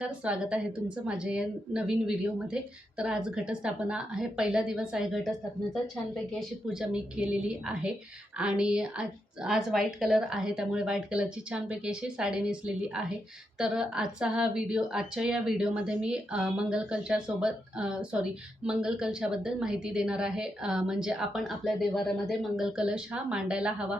तर स्वागत आहे तुमचं माझ्या या नवीन व्हिडिओमध्ये. तर आज घटस्थापना आहे पहिला दिवस आहे घटस्थापनेचा. छानपैकी अशी पूजा मी केलेली आहे. आणि आज आज व्हाईट कलर आहे त्यामुळे व्हाईट कलरची छानपैकी अशी साडी नेसलेली आहे. तर आजचा हा व्हिडिओ आजच्या या व्हिडिओमध्ये मी अ, मंगल कलशासोबत सॉरी मंगल कलशाबद्दल माहिती देणार आहे. म्हणजे आपण आपल्या देवारामध्ये मंगल कलश हा मांडायला हवा.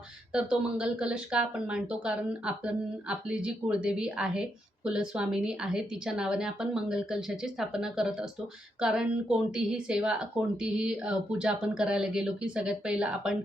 तर तो मंगल कलश का आपण मांडतो? कारण आपण आपली जी कुळदेवी आहे कुलस्वामिनी आहे तिच्या नावाने आपण मंगलकलशाची स्थापना करत असतो. कारण कोणतीही सेवा कोणतीही पूजा आपण करायला गेलो की सगळ्यात पहिलं आपण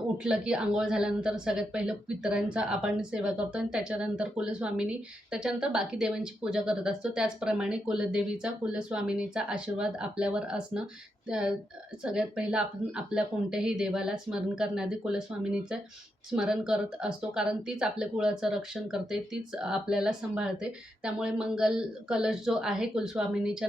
उठलं की आंघोळ झाल्यानंतर सगळ्यात पहिलं पितरांचा आपण सेवा करतो आणि त्याच्यानंतर कुलस्वामिनी त्याच्यानंतर बाकी देवांची पूजा करत असतो. त्याचप्रमाणे कुलदेवीचा कुलस्वामिनीचा आशीर्वाद आपल्यावर असणं सगळ्यात पहिलं आपण आपल्या कोणत्याही देवाला स्मरण करण्याआधी कुलस्वामिनीचं स्मरण करत असतो. कारण तीच आपल्या कुळाचं रक्षण करते तीच आपल्याला सांभाळते. त्यामुळे मंगल कलश जो आहे कुलस्वामिनीच्या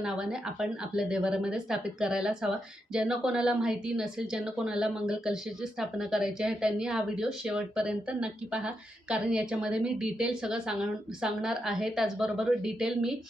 नावाने आपण आपल्या देवारामध्ये स्थापित करायलाच हवा. ज्यांना कोणाला माहिती नसेल ज्यांना कोणाला मंगल कलशाची स्थापना करायची आहे त्यांनी हा व्हिडिओ शेवटपर्यंत नक्की पहा. कारण याच्यामध्ये मी डिटेल सगळं सांग सांगणार आहे. त्याचबरोबर डिटेल मी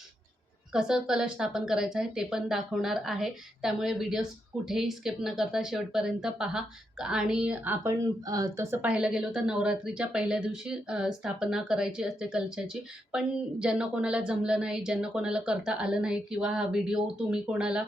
कसं कलश स्थापन करायचं आहे ते पण दाखवणार आहे. त्यामुळे व्हिडिओज कुठेही स्किप न करता शेवटपर्यंत पहा. आणि आपण तसं पाहायला गेलो तर नवरात्रीच्या पहिल्या दिवशी स्थापना करायची असते कलशाची. पण ज्यांना कोणाला जमलं नाही ज्यांना कोणाला करता आलं नाही किंवा हा व्हिडिओ तुम्ही कोणाला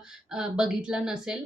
बघितला नसेल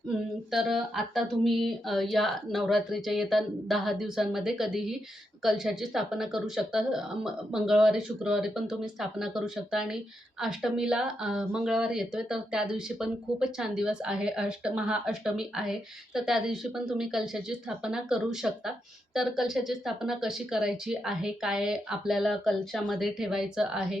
तर आत्ता तुम्ही या नवरात्रीच्या येत्या दहा दिवसांमध्ये कधीही कलशाची स्थापना करू शकता. म- मंगळवारी शुक्रवारी पण तुम्ही स्थापना करू शकता आणि अष्टमीला मंगळवारी मंगळवार येतोय तर त्या दिवशी पण खूपच छान दिवस आहे. अष्ट महाअष्टमी आहे तर त्या दिवशी पण तुम्ही कलशाची स्थापना करू शकता. तर कलशाची स्थापना कशी करायची आहे? काय आपल्याला कलशामध्ये ठेवायचं आहे?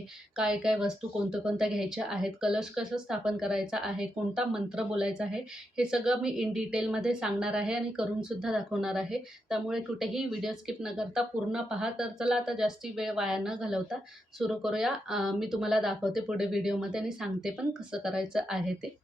काय काय वस्तू कोणत्या कोणत्या घ्यायच्या आहेत? कलश कसं स्थापन करायचा आहे? कोणता मंत्र बोलायचा आहे? हे सगळं मी इन डिटेलमध्ये सांगणार आहे आणि करूनसुद्धा दाखवणार आहे. त्यामुळे कुठेही व्हिडिओ स्किप न करता पूर्ण पहा. तर चला आता जास्ती वेळ वाया न घालवता सुरू करूया. मी तुम्हाला दाखवते पुढे व्हिडिओमध्ये आणि सांगते पण कसं करायचं आहे ते.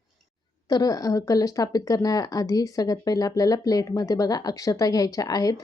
तर कलर कलश स्थापित करण्याआधी सगळ्यात पहिलं आपल्याला प्लेटमध्ये बघा अक्षता घ्यायच्या आहेत.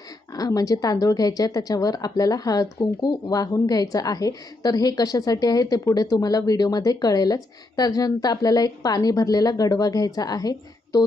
म्हणजे तांदूळ घ्यायचे आहेत. त्याच्यावर आपल्याला हळद कुंकू वाहून घ्यायचं आहे. तर हे कशासाठी आहे ते पुढे तुम्हाला व्हिडिओमध्ये कळेलच. त्याच्यानंतर आपल्याला एक पाणी भरलेला गडवा घ्यायचा आहे. तो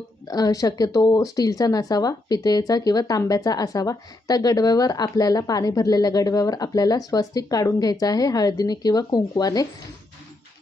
शक्यतो स्टीलचा नसावा पितळेचा किंवा तांब्याचा असावा. त्या गडव्यावर आपल्याला पाणी भरलेल्या गडव्यावर आपल्याला स्वस्तिक काढून घ्यायचं आहे हळदीने किंवा कुंकवाने.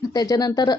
त्याच्यानंतर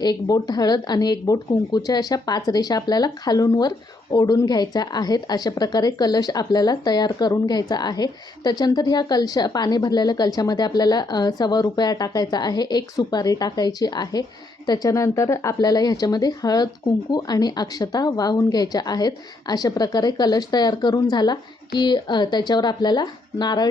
एक बोट हळद आणि एक बोट कुंकूच्या अशा पाच रेषा आपल्याला खालूनवर ओढून घ्यायच्या आहेत अशा प्रकारे कलश आपल्याला तयार करून घ्यायचा आहे. त्याच्यानंतर ह्या कलशा पाणी भरलेल्या कलशामध्ये आपल्याला सव्वा रुपया टाकायचा आहे एक सुपारी टाकायची आहे. त्याच्यानंतर आपल्याला ह्याच्यामध्ये हळद कुंकू आणि अक्षता वाहून घ्यायच्या आहेत. अशा प्रकारे कलश तयार करून झाला की त्याच्यावर आपल्याला नारळ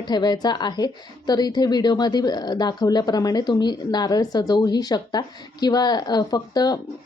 ठेवायचा आहे. तर इथे व्हिडिओमध्ये दाखवल्याप्रमाणे तुम्ही नारळ सजवूही शकता किंवा फक्त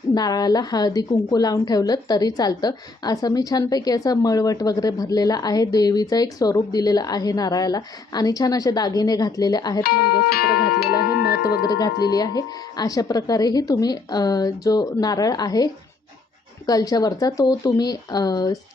नारळाला हळदी कुंकू लावून ठेवलं तरी चालतं. असं मी छानपैकी असं मळवट वगैरे भरलेला आहे. देवीचं एक स्वरूप दिलेलं आहे नारळाला. आणि छान असे दागिने घातलेले आहेत मंगळसूत्र घातलेलं आहे नथ वगैरे घातलेली आहे. अशा प्रकारेही तुम्ही जो नारळ आहे कलशावरचा तो तुम्ही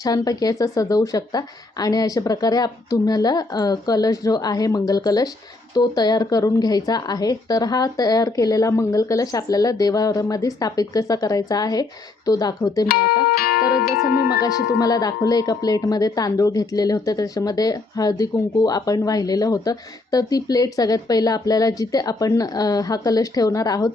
छानपैकी असं सजवू शकता. आणि अशा प्रकारे आप तुम्हाला कलश जो आहे मंगल कलश तो तयार करून घ्यायचा आहे. तर हा तयार केलेला मंगल कलश आपल्याला देवाऱ्यामध्ये स्थापित कसा करायचा आहे तो दाखवते मी आता. तर जसं मी मगाशी तुम्हाला दाखवलं एका प्लेटमध्ये तांदूळ घेतलेले होते त्याच्यामध्ये हळदी कुंकू आपण वाहिलेलं होतं. तर ती प्लेट सगळ्यात पहिलं आपल्याला जिथे आपण हा कलश ठेवणार आहोत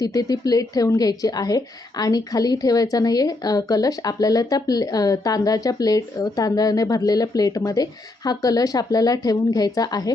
तिथे ती प्लेट ठेवून घ्यायची आहे. आणि खाली ठेवायचा नाही आहे कलश. आपल्याला त्या प्ले तांदळाच्या प्लेट तांदळाने भरलेल्या प्लेटमध्ये हा कलश आपल्याला ठेवून घ्यायचा आहे.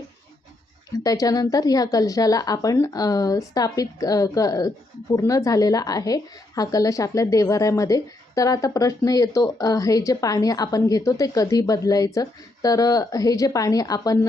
त्याच्यानंतर ह्या कलशाला आपण स्थापित क पूर्ण झालेला आहे हा कलश आपल्या देवाऱ्यामध्ये. तर आता प्रश्न येतो हे जे पाणी आपण घेतो ते कधी बदलायचं? तर हे जे पाणी आपण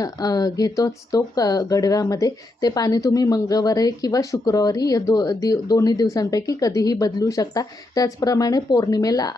घेतोच तो क गडव्यामध्ये ते पाणी तुम्ही मंगळवारी किंवा शुक्रवारी या दो दि दोन्ही दिवसांपैकी कधीही बदलू शकता. त्याचप्रमाणे पौर्णिमेला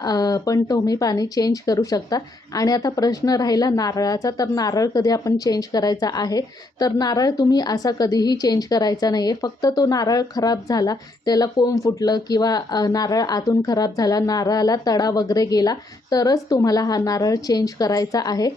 पण तुम्ही पाणी चेंज करू शकता. आणि आता प्रश्न राहिला नारळाचा तर नारळ कधी आपण चेंज करायचा आहे? तर नारळ तुम्ही असा कधीही चेंज करायचा नाही आहे फक्त तो नारळ खराब झाला त्याला कोंब फुटलं किंवा नारळ आतून खराब झाला नारळ नारळाला तडा वगैरे गेला तरच तुम्हाला हा नारळ चेंज करायचा आहे.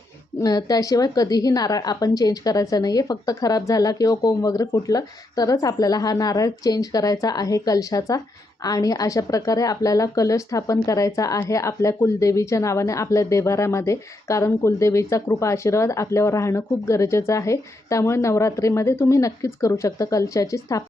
त्याशिवाय कधीही नारळ आपण चेंज करायचा नाही आहे फक्त खराब झाला किंवा कोंब वगैरे फुटलं तरच आपल्याला हा नारळ चेंज करायचा आहे कलशाचा. आणि अशा प्रकारे आपल्याला कलश स्थापन करायचा आहे आपल्या कुलदेवीच्या नावाने आपल्या देवारामध्ये कारण कुलदेवीचा कृपा आशीर्वाद आपल्यावर राहणं खूप गरजेचं आहे. त्यामुळे नवरात्रीमध्ये तुम्ही नक्कीच करू शकता कलशाची स्थापना.